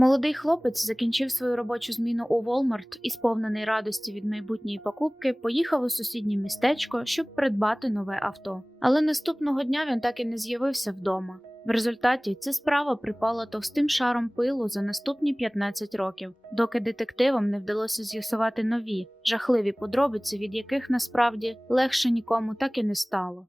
Молодий хлопець закінчив свою робочу зміну у Walmart і, сповнений радості від майбутньої покупки, поїхав у сусіднє містечко, щоб придбати нове авто. Але наступного дня він так і не з'явився вдома. В результаті ця справа припала товстим шаром пилу за наступні 15 років, доки детективам не вдалося з'ясувати нові, жахливі подробиці, від яких насправді легше нікому так і не стало.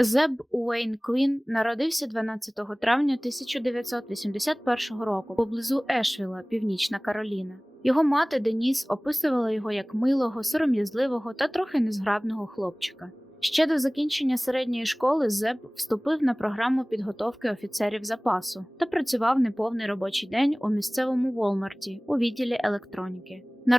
Зеб Уейн Квін народився 12 травня 1981 року поблизу Ешвіла, Північна Кароліна. Його мати Деніс описувала його як милого, сором'язливого та трохи незграбного хлопчика. Ще до закінчення середньої школи Зеб вступив на програму підготовки офіцерів запасу та працював неповний робочий день у місцевому Волмарті у відділі електроніки. На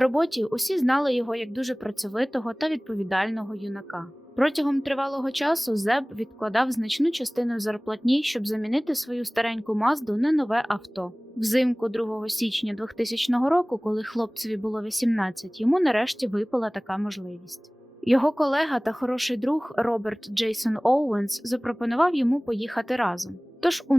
роботі усі знали його як дуже працьовитого та відповідального юнака. Протягом тривалого часу Зеб відкладав значну частину зарплатні, щоб замінити свою стареньку мазду на нове авто. Взимку 2 січня 2000 року, коли хлопцеві було 18, йому нарешті випала така можливість. Його колега та хороший друг Роберт Джейсон Оуенс запропонував йому поїхати разом. Тож у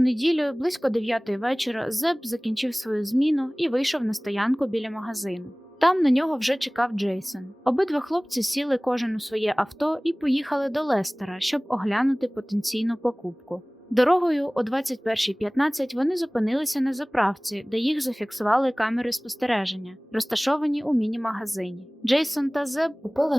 неділю, близько 9 вечора, Зеб закінчив свою зміну і вийшов на стоянку біля магазину. Там на нього вже чекав Джейсон. Обидва хлопці сіли кожен у своє авто і поїхали до Лестера, щоб оглянути потенційну покупку. Дорогою о 21.15 вони зупинилися на заправці, де їх зафіксували камери спостереження, розташовані у міні-магазині. Джейсон та Зеб Купили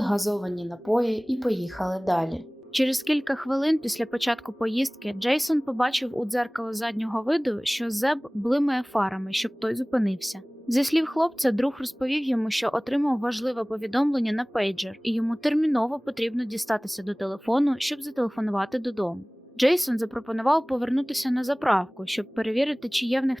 газовані напої і поїхали далі. Через кілька хвилин після початку поїздки Джейсон побачив у дзеркало заднього виду, що Зеб блимає фарами, щоб той зупинився. Зі слів хлопця, друг розповів йому, що отримав важливе повідомлення на пейджер, і йому терміново потрібно дістатися до телефону, щоб зателефонувати додому. Джейсон запропонував повернутися на заправку, щоб перевірити, чи є в них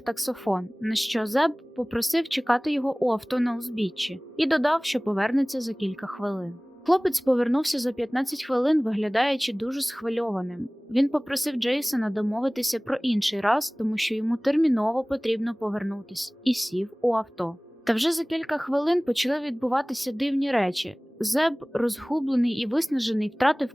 таксофон, на що Зеб попросив чекати його у авто на узбіччі, і додав, що повернеться за кілька хвилин. Хлопець повернувся за 15 хвилин, виглядаючи дуже схвильованим. Він попросив Джейсона домовитися про інший раз, тому що йому терміново потрібно повернутись, і сів у авто. Та вже за кілька хвилин почали відбуватися дивні речі. Зеб, розгублений і виснажений, втратив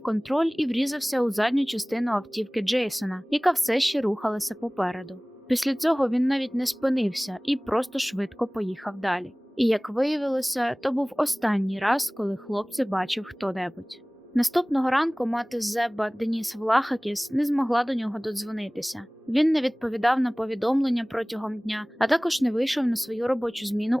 контроль і врізався у задню частину автівки Джейсона, яка все ще рухалася попереду. Після цього він навіть не спинився і просто швидко поїхав далі. І як виявилося, то був останній раз, коли хлопці бачив хто-небудь. Наступного ранку мати Зеба Деніс Влахакіс не змогла до нього додзвонитися. Він не відповідав на повідомлення протягом дня, а також не вийшов на свою робочу зміну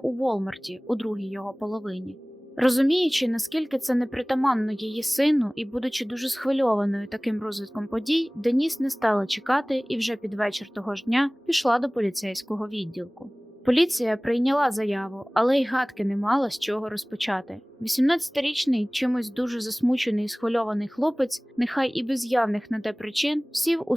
у Волмарті у другій його половині. Розуміючи, наскільки це непритаманно її сину, і будучи дуже схвильованою таким розвитком подій, Деніс не стала чекати і вже під вечір того ж дня пішла до поліцейського відділку. Поліція прийняла заяву, але й гадки не мала з чого розпочати. 18-річний, чимось дуже засмучений і схвильований хлопець, нехай і без явних на те причин, сів у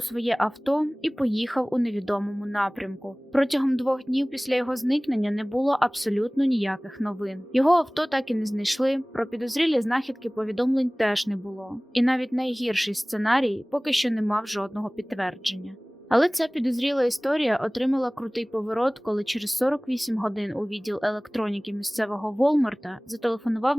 своє авто і поїхав у невідомому напрямку. Протягом двох днів після його зникнення не було абсолютно ніяких новин. Його авто так і не знайшли. Про підозрілі знахідки повідомлень теж не було. І навіть найгірший сценарій поки що не мав жодного підтвердження. Але ця підозріла історія отримала крутий поворот, коли через 48 годин у відділ електроніки місцевого Волмарта зателефонував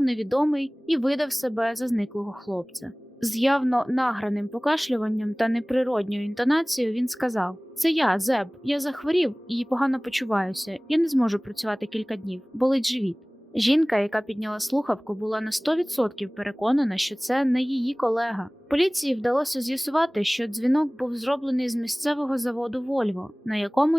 невідомий і видав себе за зниклого хлопця. З явно награним покашлюванням та неприродньою інтонацією він сказав: Це я, Зеб, я захворів і погано почуваюся. Я не зможу працювати кілька днів, болить живіт. Жінка, яка підняла слухавку, була на 100% переконана, що це не її колега. Поліції вдалося з'ясувати, що дзвінок був зроблений з місцевого заводу Вольво, на якому,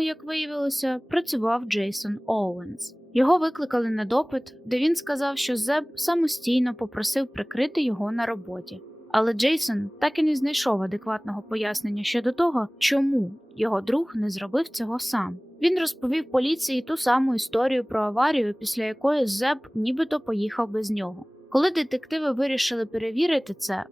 як виявилося, працював Джейсон Оуенс. Його викликали на допит, де він сказав, що Зеб самостійно попросив прикрити його на роботі. Але Джейсон так і не знайшов адекватного пояснення щодо того, чому його друг не зробив цього сам. Він розповів поліції ту саму історію про аварію, після якої Зеб нібито поїхав без нього. Коли детективи вирішили перевірити це,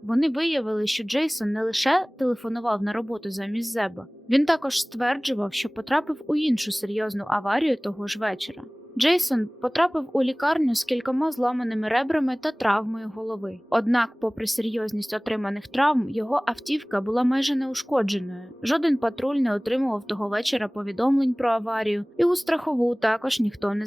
вони виявили, що Джейсон не лише телефонував на роботу замість Зеба, він також стверджував, що потрапив у іншу серйозну аварію того ж вечора. Джейсон потрапив у лікарню з кількома зламаними ребрами та травмою голови. Однак, попри серйозність отриманих травм, його автівка була майже неушкодженою. Жоден патруль не отримував того вечора повідомлень про аварію, і у страхову також ніхто не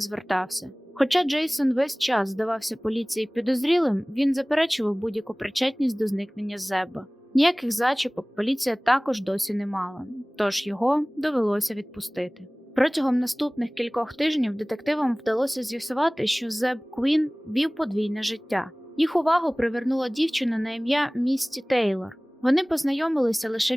звертався. Хоча Джейсон весь час здавався поліції підозрілим, він заперечував будь-яку причетність до зникнення Зеба. Ніяких зачіпок поліція також досі не мала, тож його довелося відпустити. Протягом наступних кількох тижнів детективам вдалося з'ясувати, що Зеб Квін вів подвійне життя. Їх увагу привернула дівчина на ім'я Місті Тейлор. Вони познайомилися лише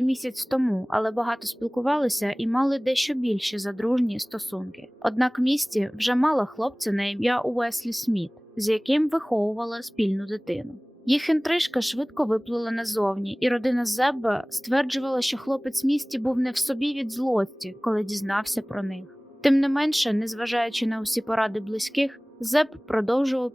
місяць тому, але багато спілкувалися і мали дещо більші задружні стосунки. Однак місті вже мала хлопця на ім'я Уеслі Сміт, з яким виховувала спільну дитину. Їх інтрижка швидко виплила назовні, і родина Зебба стверджувала, що хлопець місті був не в собі від злості, коли дізнався про них. Тим не менше, незважаючи на усі поради близьких, Зеб продовжував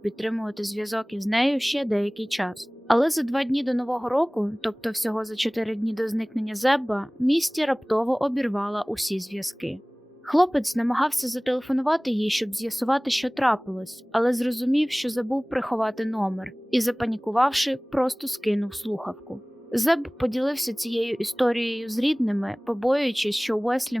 підтримувати зв'язок із нею ще деякий час. Але за два дні до нового року, тобто всього за чотири дні до зникнення Зебба, місті раптово обірвала усі зв'язки. Хлопець намагався зателефонувати їй, щоб з'ясувати, що трапилось, але зрозумів, що забув приховати номер, і, запанікувавши, просто скинув слухавку. Зеб поділився цією історією з рідними, побоюючись, що Уеслі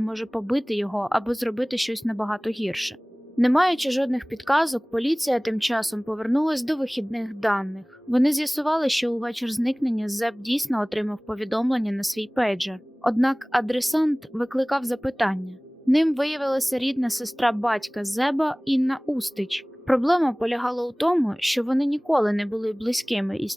може побити його або зробити щось набагато гірше. Не маючи жодних підказок, поліція тим часом повернулась до вихідних даних. Вони з'ясували, що у вечір зникнення Зеб дійсно отримав повідомлення на свій пейджер. Однак адресант викликав запитання. Ним виявилася рідна сестра батька Зеба Інна Устич. Проблема полягала у тому, що вони ніколи не були близькими із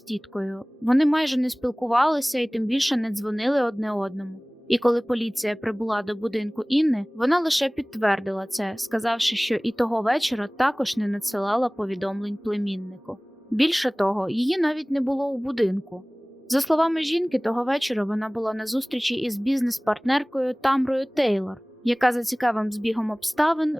тіткою. Вони майже не спілкувалися і тим більше не дзвонили одне одному. І коли поліція прибула до будинку Інни, вона лише підтвердила це, сказавши, що і того вечора також не надсилала повідомлень племіннику. Більше того, її навіть не було у будинку. За словами жінки, того вечора вона була на зустрічі із бізнес-партнеркою Тамрою Тейлор, яка за цікавим збігом обставин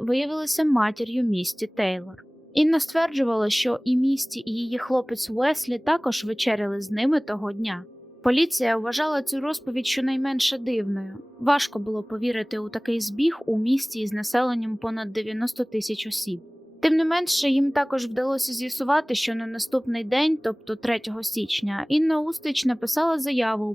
виявилася матір'ю місті Тейлор. Інна стверджувала, що і місті, і її хлопець Уеслі також вечеряли з ними того дня. Поліція вважала цю розповідь щонайменше дивною. Важко було повірити у такий збіг у місті із населенням понад 90 тисяч осіб. Тим не менше, їм також вдалося з'ясувати, що на наступний день, тобто 3 січня, Інна Устич написала заяву у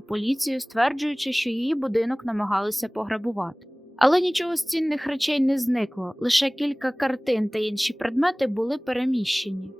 поліцію, стверджуючи, що її будинок намагалися пограбувати. Але нічого з цінних речей не зникло, лише кілька картин та інші предмети були переміщені.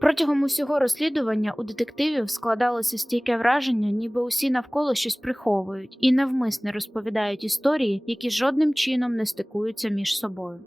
Протягом усього розслідування у детективів складалося стійке враження, ніби усі навколо щось приховують і навмисне розповідають історії, які жодним чином не стикуються між собою.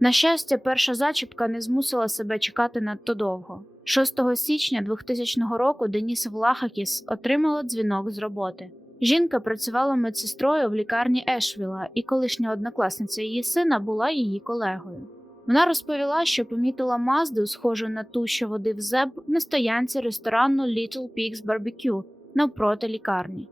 На щастя, перша зачіпка не змусила себе чекати надто довго. 6 січня 2000 року Деніс Влахакіс отримала дзвінок з роботи. Жінка працювала медсестрою в лікарні Ешвіла, і колишня однокласниця її сина була її колегою. Вона розповіла, що помітила Мазду, схожу на ту, що водив Зеб, на стоянці ресторану Little Pigs Barbecue навпроти лікарні.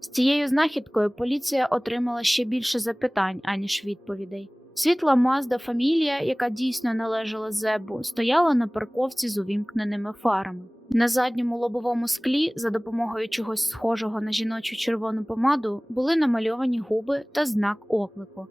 З цією знахідкою поліція отримала ще більше запитань, аніж відповідей. Світла Мазда фамілія, яка дійсно належала Зебу, стояла на парковці з увімкненими фарами. На задньому лобовому склі, за допомогою чогось схожого на жіночу червону помаду, були намальовані губи та знак оклику.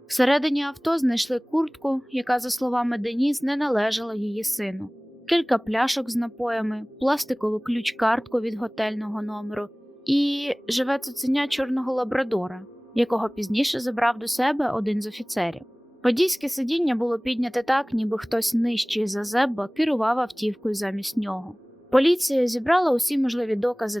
Всередині авто знайшли куртку, яка, за словами Деніс, не належала її сину, кілька пляшок з напоями, пластикову ключ-картку від готельного номеру і живе цуценя чорного лабрадора, якого пізніше забрав до себе один з офіцерів. Водійське сидіння було підняте так, ніби хтось нижчий за Зебба керував автівкою замість нього. Поліція зібрала усі можливі докази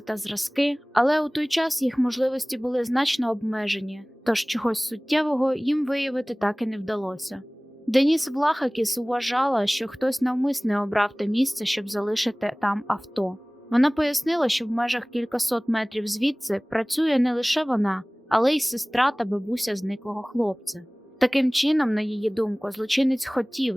та зразки, але у той час їх можливості були значно обмежені, тож чогось суттєвого їм виявити так і не вдалося. Деніс Влахакіс вважала, що хтось навмисне обрав те місце, щоб залишити там авто. Вона пояснила, що в межах кількасот метрів звідси працює не лише вона, але й сестра та бабуся зниклого хлопця. Таким чином, на її думку, злочинець хотів,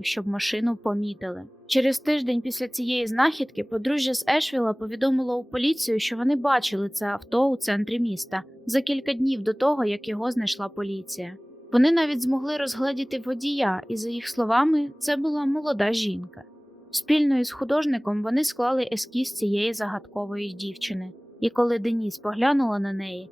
щоб машину помітили. Через тиждень після цієї знахідки подружжя з Ешвіла повідомило у поліцію, що вони бачили це авто у центрі міста за кілька днів до того, як його знайшла поліція. Вони навіть змогли розгледіти водія, і, за їх словами, це була молода жінка. Спільно із художником вони склали ескіз цієї загадкової дівчини. І коли Деніс поглянула на неї,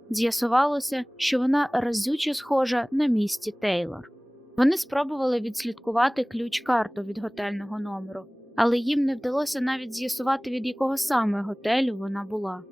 з'ясувалося, що вона разюче схожа на місті Тейлор. Вони спробували відслідкувати ключ-карту від готельного номеру, але їм не вдалося навіть з'ясувати, від якого саме готелю вона була.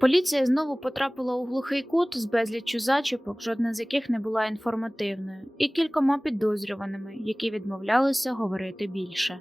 Поліція знову потрапила у глухий кут з безліччю зачіпок, жодна з яких не була інформативною, і кількома підозрюваними, які відмовлялися говорити більше.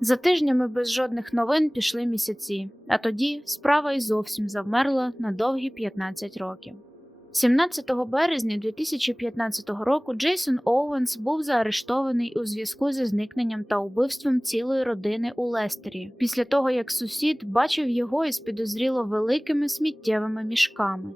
За тижнями без жодних новин пішли місяці, а тоді справа й зовсім завмерла на довгі 15 років. 17 березня 2015 року Джейсон Оуенс був заарештований у зв'язку зі зникненням та убивством цілої родини у Лестері, після того як сусід бачив його із підозріло великими сміттєвими мішками.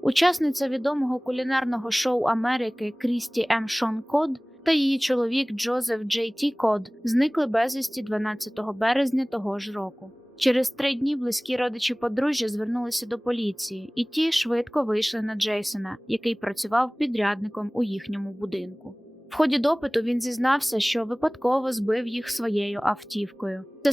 Учасниця відомого кулінарного шоу Америки Крісті М. Шон Код та її чоловік Джозеф Джей Ті Код зникли безвісті 12 березня того ж року. Через три дні близькі родичі подружжя звернулися до поліції, і ті швидко вийшли на Джейсона, який працював підрядником у їхньому будинку. В ході допиту він зізнався, що випадково збив їх своєю автівкою. Ця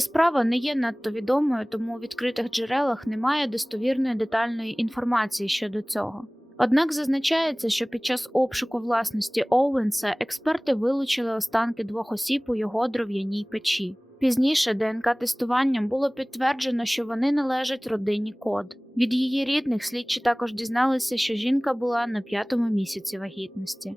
справа не є надто відомою, тому у відкритих джерелах немає достовірної детальної інформації щодо цього. Однак зазначається, що під час обшуку власності Оуенса експерти вилучили останки двох осіб у його дров'яній печі. Пізніше ДНК-тестуванням було підтверджено, що вони належать родині Код. Від її рідних слідчі також дізналися, що жінка була на п'ятому місяці вагітності.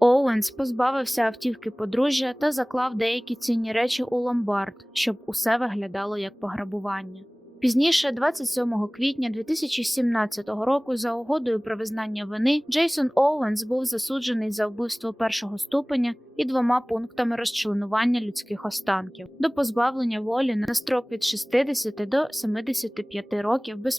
Оуенс позбавився автівки подружжя та заклав деякі цінні речі у ломбард, щоб усе виглядало як пограбування. Пізніше, 27 квітня 2017 року, за угодою про визнання вини, Джейсон Оуенс був засуджений за вбивство першого ступеня і двома пунктами розчленування людських останків до позбавлення волі на строк від 60 до 75 років без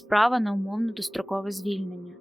права на умовно дострокове звільнення.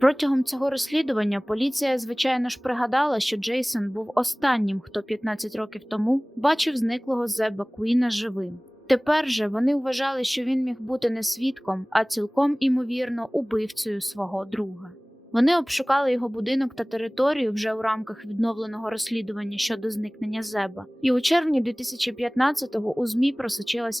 Протягом цього розслідування поліція, звичайно ж, пригадала, що Джейсон був останнім, хто 15 років тому бачив зниклого Зеба Куіна живим. Тепер же вони вважали, що він міг бути не свідком, а цілком імовірно убивцею свого друга. Вони обшукали його будинок та територію вже у рамках відновленого розслідування щодо зникнення Зеба. І у червні 2015-го у ЗМІ просочилась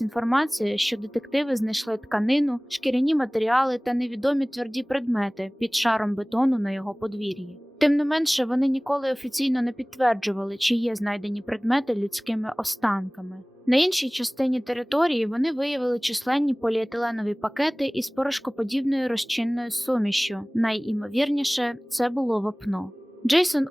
інформація, що детективи знайшли тканину, шкіряні матеріали та невідомі тверді предмети під шаром бетону на його подвір'ї. Тим не менше, вони ніколи офіційно не підтверджували, чи є знайдені предмети людськими останками. На іншій частині території вони виявили численні поліетиленові пакети із порошкоподібною розчинною сумішю. Найімовірніше, це було вапно. Джейсон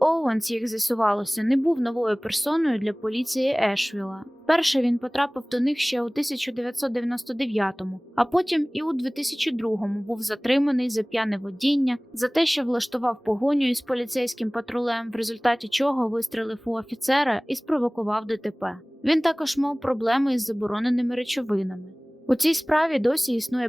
Оуенс, як з'ясувалося, не був новою персоною для поліції Ешвіла. Перше він потрапив до них ще у 1999-му, а потім і у 2002-му був затриманий за п'яне водіння, за те, що влаштував погоню із поліцейським патрулем, в результаті чого вистрелив у офіцера і спровокував ДТП. Він також мав проблеми із забороненими речовинами. У цій справі досі існує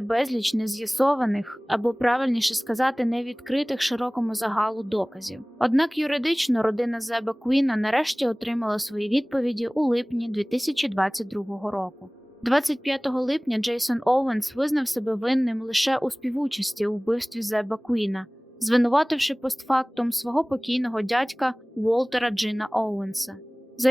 безліч нез'ясованих або правильніше сказати, невідкритих широкому загалу доказів. Однак юридично родина Зеба Куіна нарешті отримала свої відповіді у липні 2022 року. 25 липня Джейсон Оуенс визнав себе винним лише у співучасті у вбивстві Зеба Куіна, звинувативши постфактум свого покійного дядька Уолтера Джина Оуенса. За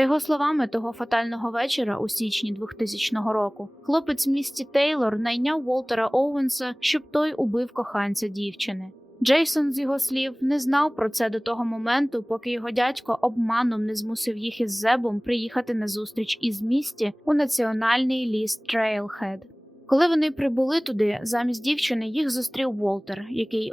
його словами, того фатального вечора у січні 2000 року, хлопець місті Тейлор найняв Волтера Оуенса, щоб той убив коханця дівчини. Джейсон, з його слів, не знав про це до того моменту, поки його дядько обманом не змусив їх із Зебом приїхати на зустріч із місті у національний ліс Трейлхед. Коли вони прибули туди, замість дівчини їх зустрів Волтер, який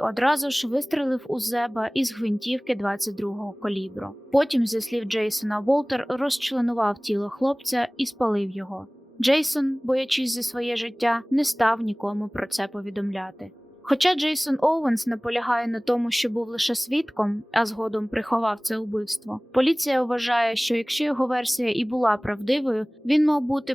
одразу ж вистрелив у Зеба із гвинтівки 22-го калібру. Потім, зі слів Джейсона, Волтер розчленував тіло хлопця і спалив його. Джейсон, боячись за своє життя, не став нікому про це повідомляти. Хоча Джейсон Оуенс наполягає на тому, що був лише свідком, а згодом приховав це убивство, поліція вважає, що якщо його версія і була правдивою, він мав бути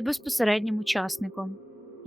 безпосереднім учасником.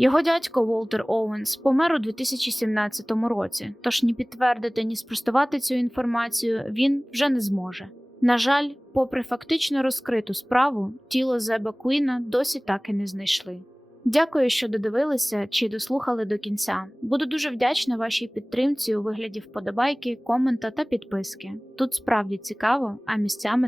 Його дядько Волтер Оуенс помер у 2017 році, тож ні підтвердити, ні спростувати цю інформацію він вже не зможе. На жаль, попри фактично розкриту справу, тіло Зеба Куіна досі так і не знайшли. Дякую, що додивилися чи дослухали до кінця. Буду дуже вдячна вашій підтримці у вигляді вподобайки, комента та підписки. Тут справді цікаво, а місцями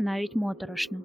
навіть моторошно.